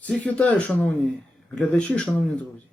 Всіх вітаю, шановні глядачі, шановні друзі.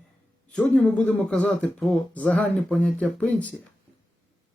Сьогодні ми будемо казати про загальні поняття пенсія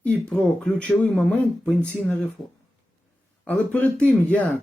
і про ключовий момент пенсійна реформа. Але перед тим, як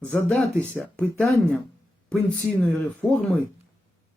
задатися питанням пенсійної реформи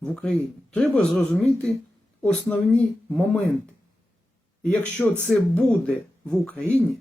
в Україні, треба зрозуміти основні моменти. І якщо це буде в Україні,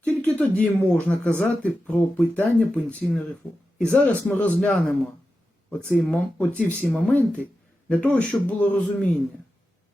тільки тоді можна казати про питання пенсійної реформи. І зараз ми розглянемо оці, оці всі моменти для того, щоб було розуміння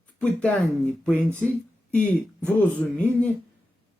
в питанні пенсій і в розумінні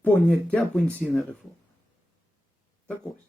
поняття пенсійна реформа. Так ось.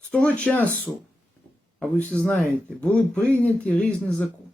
З того часу, а ви всі знаєте, були прийняті різні закони.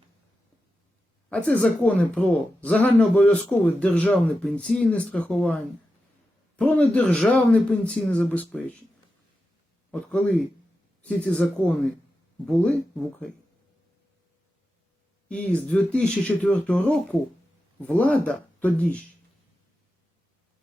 А це закони про загальнообов'язкове державне пенсійне страхування, про недержавне пенсійне забезпечення. От коли всі ці закони були в Україні, і з 2004 року влада тоді ж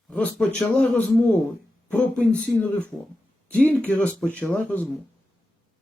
розпочала розмови про пенсійну реформу. Тільки розпочала розмову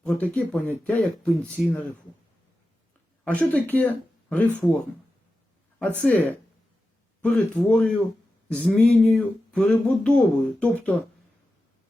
про таке поняття, як пенсійна реформа. А що таке реформа? А це перетворюю, змінюю, перебудовую. Тобто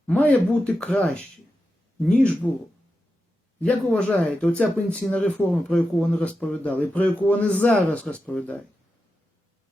має бути краще, ніж було. Як вважаєте, оця пенсійна реформа, про яку вони розповідали, і про яку вони зараз розповідають,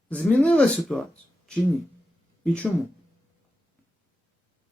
змінила ситуацію чи ні? І чому?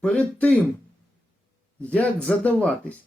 Перед тим, як задаватися,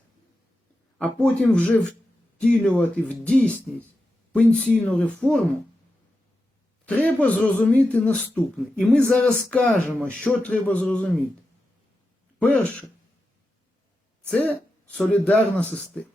а потім вже втілювати в дійсність пенсійну реформу, треба зрозуміти наступне. І ми зараз скажемо, що треба зрозуміти. Перше, це солідарна система.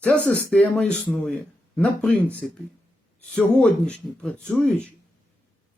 Ця система існує на принципі сьогоднішні працюючі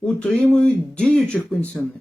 утримують діючих пенсіонерів,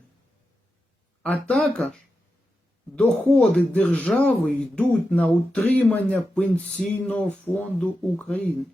а також доходи держави йдуть на утримання Пенсійного фонду України.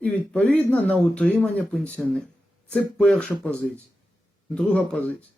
І відповідно на утримання пенсіонерів. Це перша позиція. Друга позиція.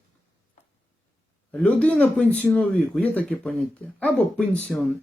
Людина пенсійного віку, є таке поняття, або пенсіонер.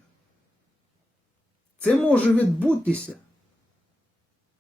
Це може відбутися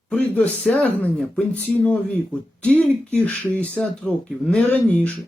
при досягненні пенсійного віку тільки 60 років, не раніше.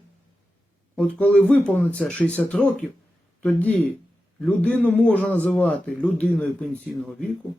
От коли виповниться 60 років, тоді людину можна називати людиною пенсійного віку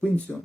пенсіонер.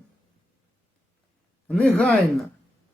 Негайно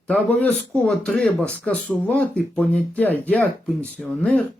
та обов'язково треба скасувати поняття як пенсіонер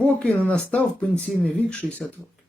поки не настав пенсійний вік 60 років.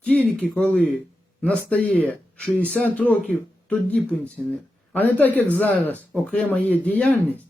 Тільки коли настає 60 років, тоді пенсіонер. А не так, як зараз окрема є діяльність,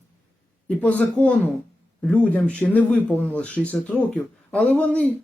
і по закону людям ще не виповнилось 60 років, але вони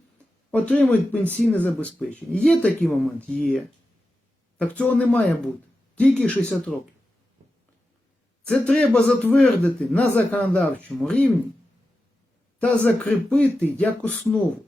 отримують пенсійне забезпечення. Є такий момент? Є. Так цього не має бути. Тільки 60 років. Це треба затвердити на законодавчому рівні та закріпити як основу,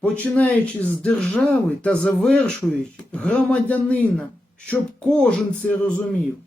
починаючи з держави та завершуючи громадянином, щоб кожен це розумів.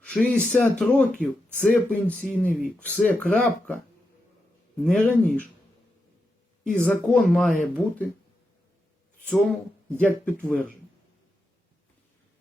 60 років це пенсійний вік. Все крапка не раніше. І закон має бути в цьому як підтвердження.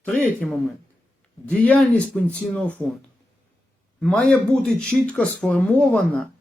Третій момент. Діяльність пенсійного фонду має бути чітко сформована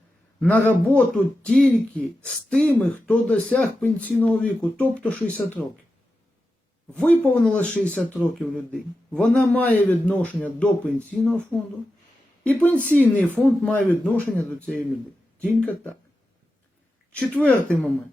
на роботу тільки з тими, хто досяг пенсійного віку, тобто 60 років. Виповнилось 60 років людині, вона має відношення до пенсійного фонду, і пенсійний фонд має відношення до цієї людини. Тільки так. Четвертий момент.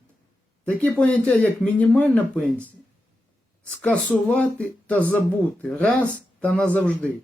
Такі поняття, як мінімальна пенсія, скасувати та забути раз та назавжди.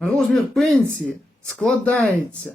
Розмір пенсії складається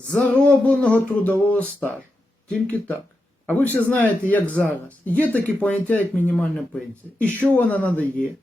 заробленого трудового стажу. Тільки так. А ви всі знаєте, як зараз. Є такі поняття, як мінімальна пенсія. І що вона надає?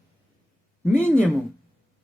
Мінімум,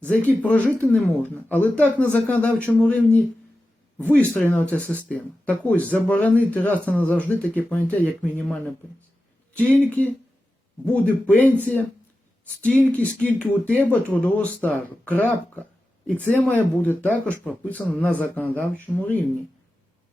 за який прожити не можна. Але так на законодавчому рівні вистроєна ця система. Так ось заборонити раз та назавжди таке поняття, як мінімальна пенсія. Тільки буде пенсія стільки, скільки у тебе трудового стажу. Крапка. І це має бути також прописано на законодавчому рівні.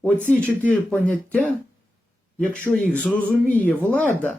Оці чотири поняття якщо їх зрозуміє влада,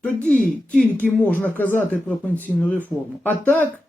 тоді тільки можна казати про пенсійну реформу. А так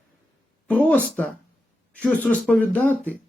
просто щось розповідати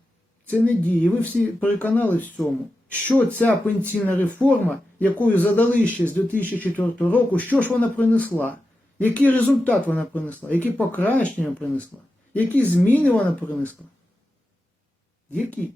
це не діє. Ви всі переконались в цьому, що ця пенсійна реформа, якою задали ще з 2004 року, що ж вона принесла? Який результат вона принесла? Які покращення принесла? Які зміни вона принесла? Які?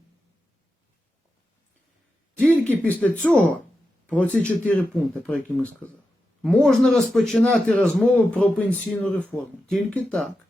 Тільки після цього, про ці чотири пункти, про які ми сказали, можна розпочинати розмову про пенсійну реформу. Тільки так.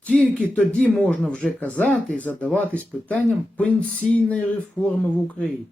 Тільки тоді можна вже казати і задаватись питанням пенсійної реформи в Україні.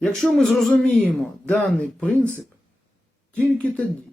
Якщо ми зрозуміємо даний принцип, тільки тоді.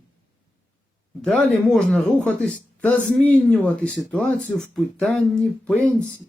Далі можна рухатись та змінювати ситуацію в питанні пенсій.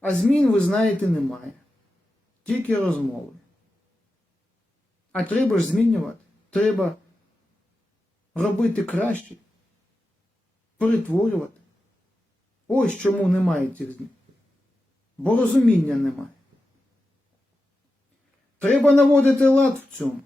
А змін, ви знаєте, немає. Тільки розмови. А треба ж змінювати. Треба робити краще, перетворювати. Ось чому немає цих змін. Бо розуміння немає. Треба наводити лад в цьому.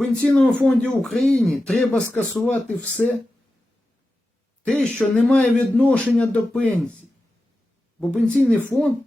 Пенсійному фонді України треба скасувати все те, що не має відношення до пенсій. Бо пенсійний фонд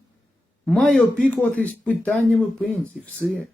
має опікуватись питаннями пенсій. Все.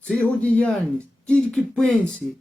Це його діяльність. Тільки пенсії.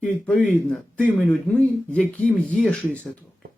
І відповідно тими людьми, яким є 60 років.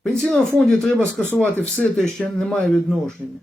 В пенсійному фонді треба скасувати все те, що не має відношення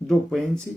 до пенсій,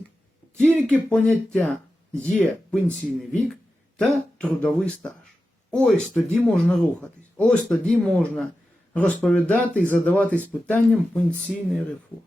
тільки поняття є пенсійний вік та трудовий стаж. Ось тоді можна рухатись. Ось тоді можна розповідати і задаватись питанням пенсійної реформи.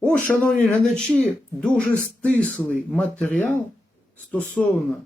Ось, шановні глядачі, дуже стислий матеріал стосовно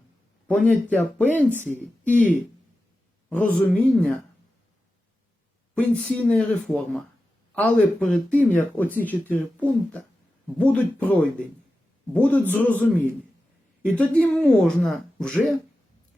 поняття пенсії і розуміння пенсійної реформи. Але перед тим, як оці чотири пункти будуть пройдені, будуть зрозумілі. І тоді можна вже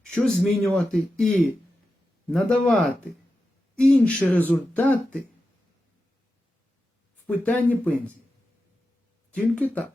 щось змінювати і надавати інші результати в питанні пенсії. Тільки так.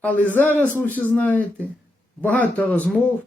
Але зараз ви всі знаєте, багато розмов,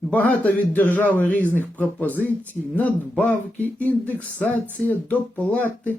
багато від держави різних пропозицій, надбавки, індексація, доплати.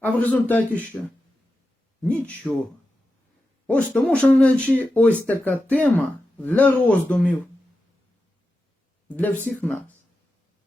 А в результаті що? Нічого. Ось тому, шановні, ось така тема для роздумів для всіх нас.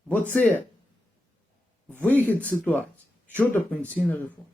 Бо це вихід ситуації щодо пенсійної реформи.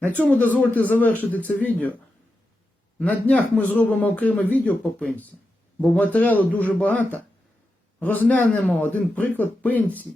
На цьому дозвольте завершити це відео. На днях ми зробимо окреме відео по пенсії, бо матеріалу дуже багато. Розглянемо один приклад пенсії,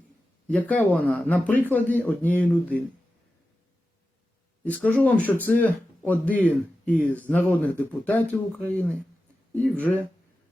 яка вона на прикладі однієї людини. І скажу вам, що це один із народних депутатів України, і вже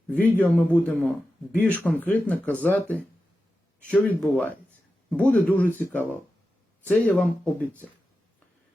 в відео ми будемо більш конкретно казати, що відбувається. Буде дуже цікаво. Це я вам обіцяю.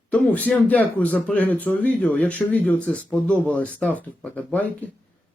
Тому всім дякую за перегляд цього відео. Якщо відео це сподобалось, ставте вподобайки,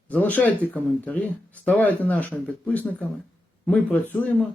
залишайте коментарі, ставайте нашими підписниками. Ми працюємо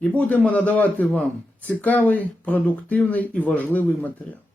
і будемо надавати вам цікавий, продуктивний і важливий матеріал.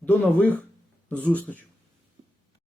До нових зустрічей!